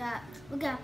chat. We got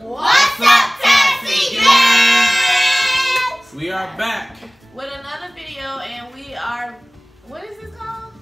What's up, Tassy Gang? We are back. With another video, and we are, what is this called?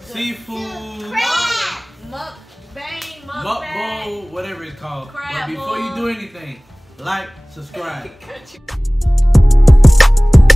Seafood, crab. Mukbang, muck mukbang. bowl, whatever it's called. Crab but before you do anything, like, subscribe.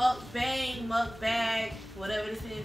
bowl, mukbang, mukbag, whatever this is,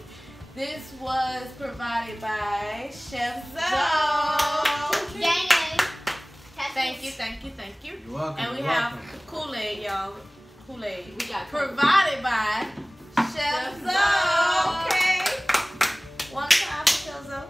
this was provided by Chef Zoe. Gang, gang. Thank you, thank you, thank you. You're welcome. And we you're have. Kool-Aid, y'all. Kool-Aid. We got Provided by Chef Chef Zoe. Zoe. Okay. One time for Chef Zoe.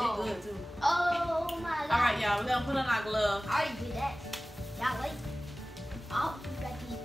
Oh. Good too. Oh, oh my god. All right, y'all. We're gonna put on our gloves. I already did that. Y'all wait. Oh, you got these.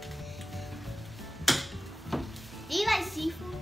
Do you like seafood?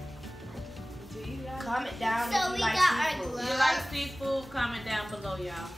Comment down So if you we like got our seafood. gloves. If you like seafood, comment down below, y'all.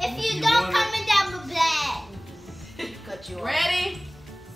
If you, You don't, want comment down below. Cut you off. Ready?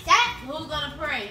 That Who's gonna pray?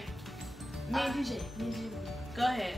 Me and DJ. Me and DJ. Go ahead.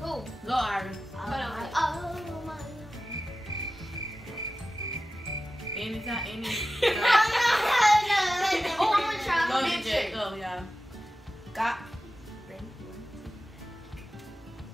who? Go, Irie. Oh, on. my- oh my. Anytime, any. Oh, no, no, no. Oh, I'm gonna try. Go, DJ. Go, y'all. Got.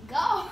Go. I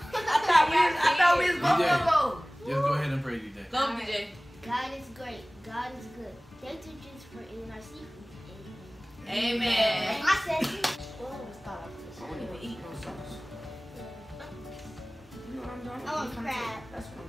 thought we was, I thought we was going DJ. to go. Just go ahead and pray today. Go, All right. DJ. God is great. God is good. Thank you, Jesus, for eating our seafood. Amen. I said it. I wouldn't even eat no sauce. You know what I'm doing? I want You come crab. take- That's what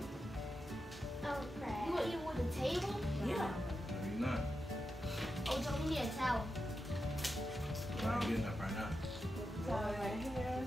Oh, crap. You want to eat with the table? Yeah. No, you're not. Oh, so we need a towel. You're getting up right now. right here.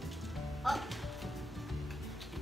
Oh.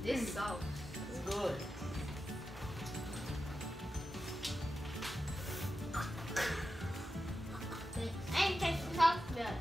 This sauce is good. I ain't tasting the sauce yet.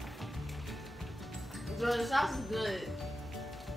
So the sauce is good.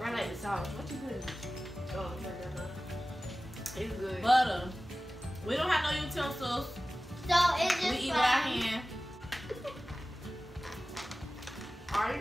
I like the sauce. What you put in? Oh. It's good. Butter. We don't have no utensils. So it's We just eat with our hand. I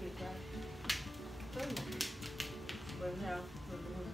get that. Grab a half for the one.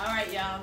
All right, y'all.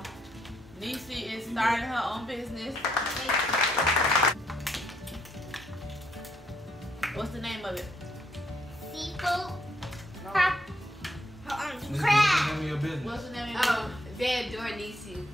Nisi is starting her own business. What's the name of it? Seafood. This is Crab. the name of your business. What's the name of Oh, it? Van Dornisi.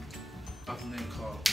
What's the name called?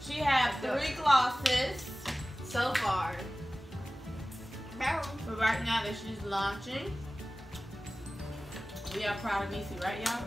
She has three glosses. So far. But right now that she's launching. We are proud of Nisi, right, y'all?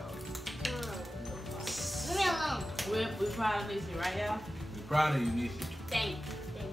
Leave me alone. We're, we're proud of Nisi, right, y'all? We're proud of you, Nisi. Thank you.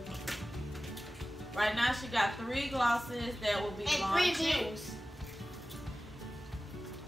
Right now she got three glosses that will be And three launching. views.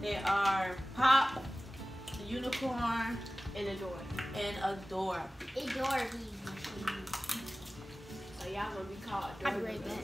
They are Pop, Unicorn, and the door. and Adore. Adore these machines. So y'all gonna be called I'll be right back.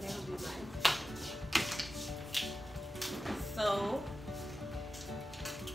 That'll be like. So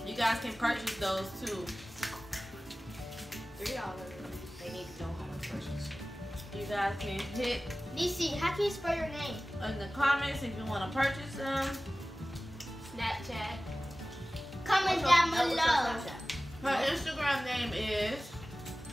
you guys can purchase those too. Three dollars. They need to know how to purchase. You guys can hit DC, how can you spell your name? in the comments if you want to purchase them. Snapchat. Comment What's down your- below. what's your Her Instagram name is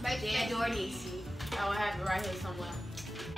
Right Snapchat? Dan Dornisi. I will have it right here somewhere.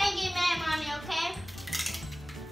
Ain't get mad, mommy, okay?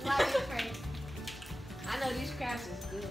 Love you first. I know these crabs is good.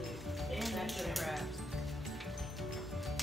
And that's your crabs.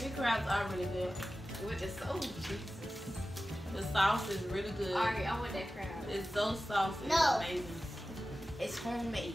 These crabs are really good. With the soul, Jesus. The sauce is really good. Alright, I want that crab. It's so saucy. It's amazing. It's homemade.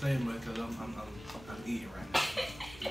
playing, because I'm, I'm, I'm, I'm eating right now.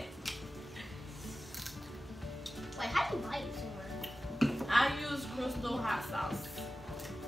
Wait, how do you buy it somewhere? I use Crystal hot sauce.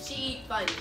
She eat funny.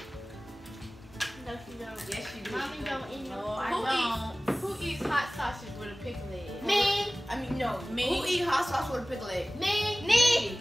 No, she don't. Yes, she do. Mommy she don't, don't eat no. Who eats hot sauces with a pickle egg? Me. I mean, no, me. Who eat hot sauce with a pickle egg? Me. Me. me.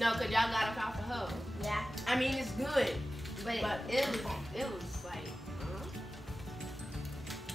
No, because y'all got it off the hoe. Yeah. I mean, it's good. But, but it, it was, it was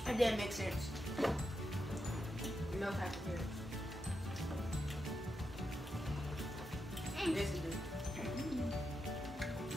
it didn't make sense. no type of here. Mm. Yes, it do.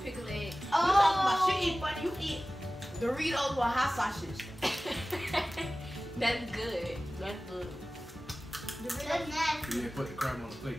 Pickle egg. You talking about Oh. shit eat funny, you eat Doritos with hot sausages. That's good. That's good. that's nasty. You didn't put the crab on the plate.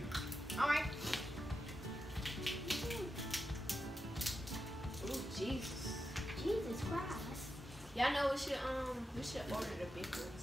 All right. Ooh, Jesus. Jesus Christ. Y'all know we should um we should order the big ones.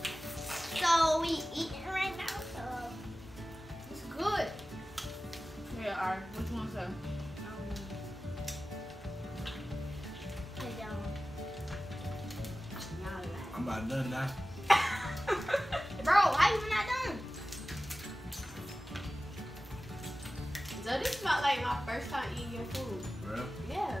First time eating your food. Bro. Yeah.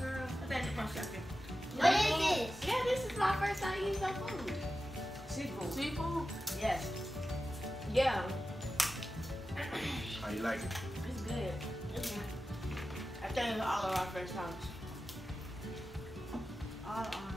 Girl. I think it's one second. What is this? Yeah, this is my first time eating some food. Seafood. Seafood? Yes. Yeah. How you like it? It's good. I think it's all of our first times. All on.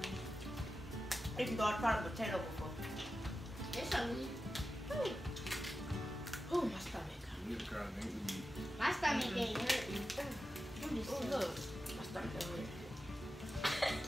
If you got tried a potato before. It's something. Oh, my stomach. You get the crab, then you eat. My stomach ain't hurting. Oh, look. My stomach don't hurt.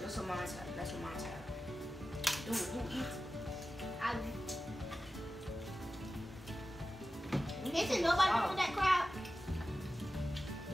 That's what mine's have. That's what mine's have. Who, who eats? I Isn't nobody doing that crap?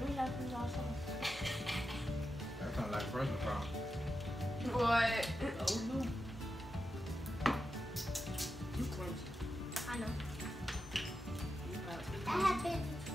We have things also. That sounds like a personal problem. What? Oh, no. You clumsy. I know. You clumsy. That happened too.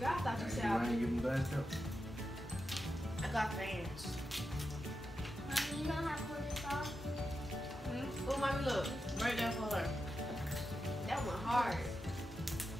Girl, I thought you Hey, said you I ain't give them glass cup? I got fans. Mommy, you know how to pull this off? Hmm? Oh, mommy, look. Right there for her. That one hard.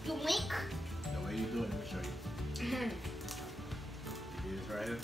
You wink. The way you do it, let me show you. You do this right here.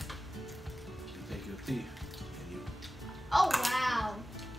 You take your teeth and you, Oh wow.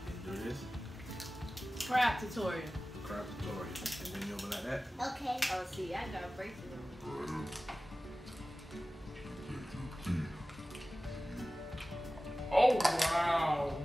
and do this. Crab tutorial. Crab tutorial. Okay. Oh, see, I got braces on. Oh wow!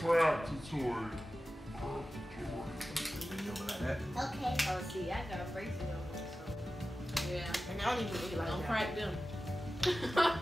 Crab tutorial. And then you open like that. Okay. Oh, see, I got braces on. So. Yeah. And I don't even eat like Don't that. crack them.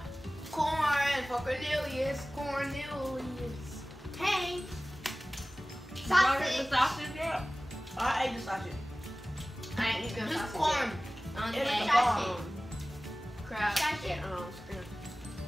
Corn for Cornelius. Cornelius. Hey. You brought Sausage. the sausage yet? I ate the sausage. I ain't eating This sausage corn. yet. Um, It's yeah, a sausage. bomb. crab. Sausage. Yeah, um.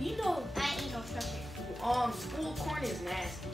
You know, I ain't eat no sausage. um, school corn is nasty.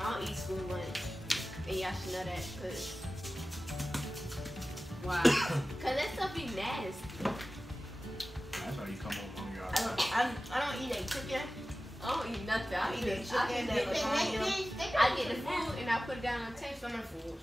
I don't eat school lunch. And y'all should know that, cause, Why? cause that stuff be nasty. That's how you come home hungry all I don't, I, I don't eat a chicken. I don't eat nothing. I I eat just, a I chicken, just get the, lasagna. They- they- they I get the food and I put it down on the table. Summer food.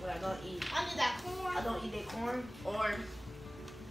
But I don't eat. I do that corn. I don't eat that corn. Or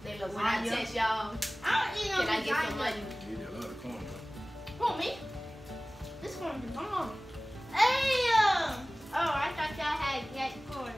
They when I lasagna. text y'all, I don't eat no can I get some money? You did a lot of corn. Who, me? This corn is bomb. Hey. Oh, I thought y'all had that corn.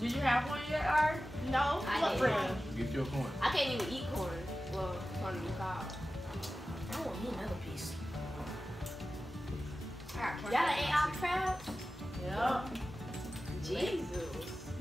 Did you have one yet, Art? No. I What did. brand? Get your corn. I can't even eat corn. Well, corn in the cob. I want me another piece. Y'all done ate our crabs? Yeah. Jesus.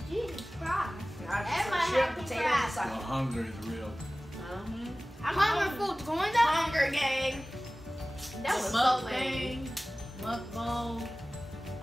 Jesus Christ. I just Everybody some shrimp, have potatoes, crab. and Well, sausage. hunger is real. Uh-huh. I'm hungry food going up. Hunger gang. That was so Mukbang, lame. mukbang,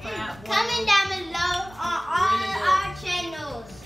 crab boil. Comment down below on all Really our channels.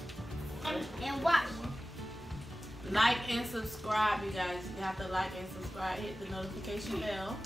And, and watch. Like and subscribe, you guys. You have to like and subscribe. Hit the notification bell.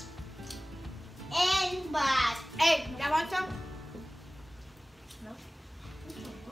And bye. Hey, y'all want some?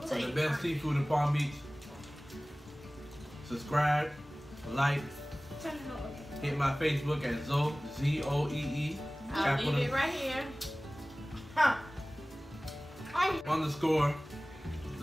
For the best seafood in Palm Beach, subscribe, like, Turn it over. hit my Facebook at Zoe, Z O E E. I'll Capital. leave it right here. Huh. underscore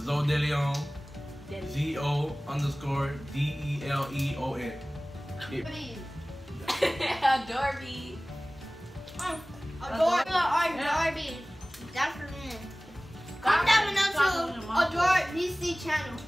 Zoe Zodeleon. Z O underscore D E L E O N. Please. Adore me. Oh, adore Darby. That's for me. Come down below to Adore VC channel.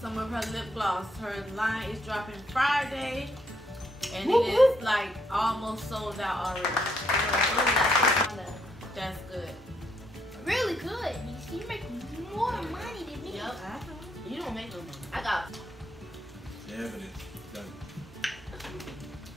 Some of her lip gloss. Her line is dropping Friday. And Whoop, it whoop. like almost sold out already. That's good. Really good. You see, make more money than me. Yup. You don't make no money. I got. The evidence. Done.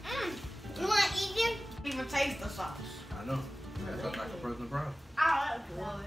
Mm. You want to eat them? Even taste the sauce. I know. That's not like a personal problem. I What? it.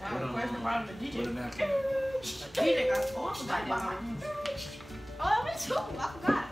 That's the um, person problem the What a DJ. napkin. DJ got oh, I forgot about mine. Oh, me too. I forgot.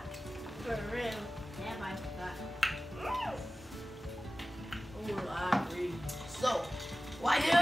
For real. Damn, I forgot. Ooh, I agree. So, why You did we?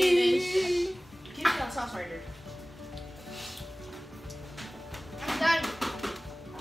Are finished. Give me sauce right. I'm done.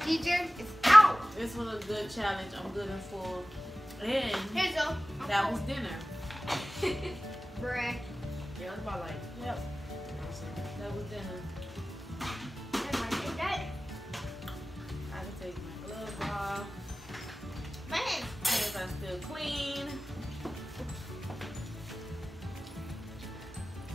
DJ, it's out. This was a good challenge. I'm good and full. And Here's a. that was dinner. bread. Yeah, it's about like. Yep. That was dinner. I can take my gloves off.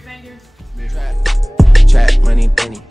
fingers. Trap, trap money, penny.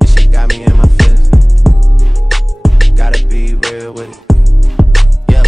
This shit got me in my feelings. Gotta be real with it. Yep.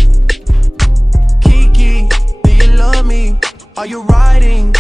Kiki, do you love me? Are you riding?